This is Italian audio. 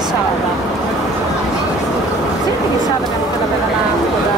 di Saba. Senti che Saba è una bella lampada.